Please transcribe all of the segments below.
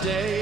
stay.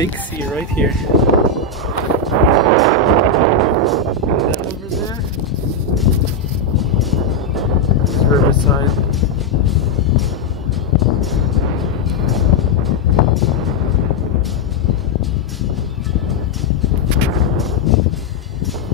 Big C right here. Is Riverside.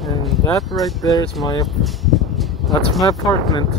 And that right there is my that's my apartment.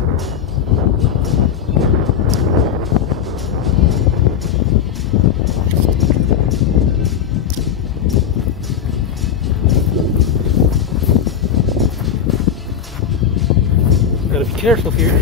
Careful here.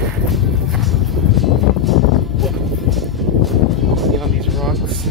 Walking on these rocks.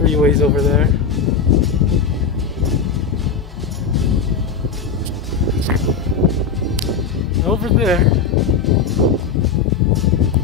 Freeways over there. Over there.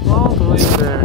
All the way there.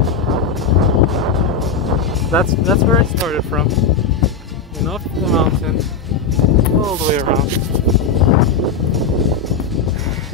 That's that's where I started from. And up the mountain. All the way around.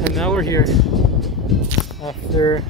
And now we're here. After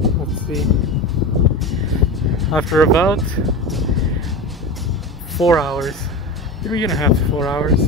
let's see. After about four hours. Three and a half to four hours.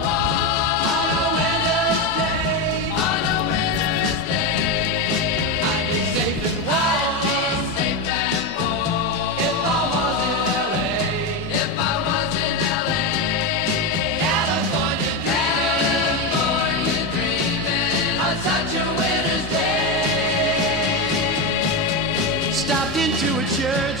stopped into a church.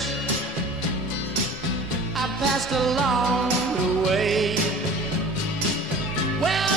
I passed along the way. Well